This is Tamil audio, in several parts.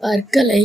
பற்களை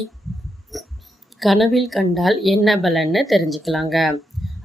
கனவில் கண்டால் என்ன பலன்னு தெரிஞ்சுக்கலாங்க.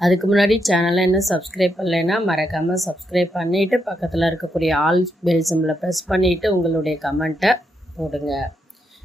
அதுக்கு முன்னாடி சேனலை என்ன சப்ஸ்கிரைப் பண்ணலைன்னா மறக்காமல் சப்ஸ்கிரைப் பண்ணிவிட்டு பக்கத்தில் இருக்கக்கூடிய ஆல் பெல் சிம்பிளை ப்ரெஸ் பண்ணிவிட்டு உங்களுடைய கமெண்ட்டை போடுங்க.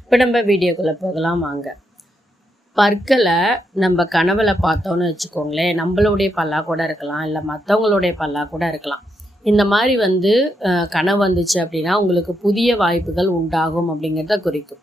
இப்போ நம்ம வீடியோக்குள்ளே போகலாம் வாங்க. பற்களை நம்ம கனவுல பார்த்தோன்னு வச்சுக்கோங்களேன். நம்மளுடைய பல்லா கூட இருக்கலாம் இல்லை மற்றவங்களுடைய பல்லா கூட இருக்கலாம். இந்த மாதிரி வந்து கனவு வந்துச்சு அப்படின்னா உங்களுக்கு புதிய வாய்ப்புகள் உண்டாகும் அப்படிங்கிறத குறிக்கும்.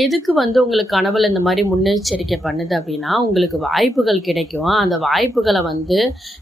எதுக்கு வந்து உங்களுக்கு கனவுல இந்த மாதிரி முன்னெச்சரிக்கை பண்ணுது அப்படின்னா உங்களுக்கு வாய்ப்புகள் கிடைக்கும். அந்த வாய்ப்புகளை வந்து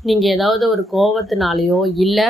நீங்கள் ஏதாவது ஒரு கோவத்தினாலேயோ இல்லை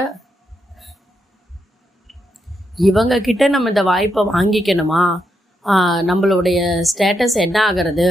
இவங்க கிட்ட நம்ம இந்த வாய்ப்பை வாங்கிக்கணுமா? நம்மளுடைய ஸ்டேட்டஸ் என்ன ஆகிறது?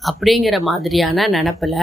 அப்படிங்கிற மாதிரியான நினப்பில்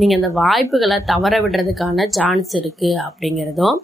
நீங்கள் அந்த வாய்ப்புகளை தவற விடுறதுக்கான சான்ஸ் இருக்குது அப்படிங்கிறதும்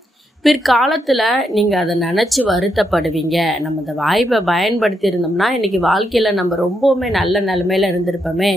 பிற்காலத்தில் நீங்கள் அதை நினச்சி வருத்தப்படுவீங்க. நம்ம இந்த வாய்ப்பை பயன்படுத்தி இருந்தோம்னா இன்றைக்கி வாழ்க்கையில் நம்ம ரொம்பவுமே நல்ல நிலமையில இருந்திருப்போமே.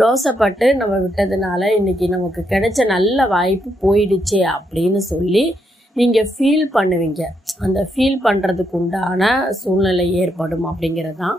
ரோசப்பட்டு நம்ம விட்டதுனால இன்னைக்கு நமக்கு கிடைச்ச நல்ல வாய்ப்பு போயிடுச்சே அப்படின்னு சொல்லி நீங்கள் ஃபீல் பண்ணுவீங்க. அந்த ஃபீல் பண்ணுறதுக்கு உண்டான சூழ்நிலை ஏற்படும் அப்படிங்கிறது தான்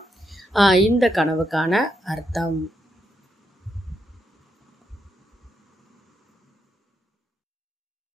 இந்த கனவுக்கான அர்த்தம்.